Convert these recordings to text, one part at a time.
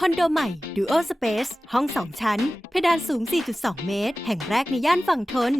คอนโดใหม่ Duo Space ห้อง 2 ชั้น เพดานสูง 4.2 เมตร แห่งแรกในย่านฝั่งทน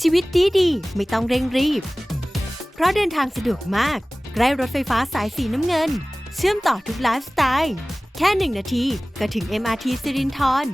ชีวิตดีดีๆไม่ต้องเร่งรีบ เพราะเดินทางสะดวกมาก ใกล้รถไฟฟ้าสายสีน้ำเงิน เชื่อมต่อทุกไลฟ์สไตล์ แค่หนึ่งนาทีก็ถึง MRT สิรินธร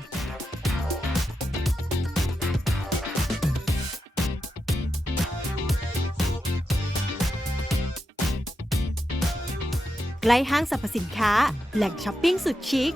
ใกล้ห้างสรรพสินค้า แหล่งช้อปปิ้งสุดชิค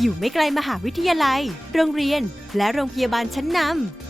อยู่ไม่ไกลมหาวิทยาลัย โรงเรียน และโรงพยาบาลชั้นนำ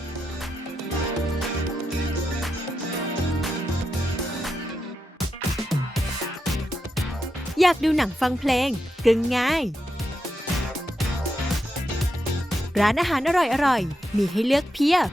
อยากดูหนังฟังเพลง กึ่งง่าย ร้านอาหารอร่อยๆ มีให้เลือกเพียบ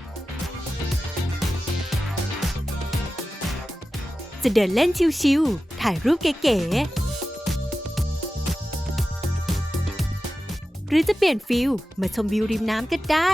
จะเดินเล่นชิวๆ ถ่ายรูปเก๋ๆ หรือจะเปลี่ยนฟิลมาชมวิวริมน้ำก็ได้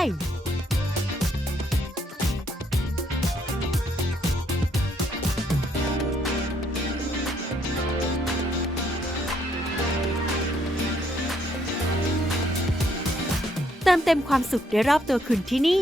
ติมเต็มความสุขได้รอบตัวคุณที่นี่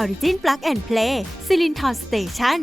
Origin Plug and Play ซิลินทอนสเตชัน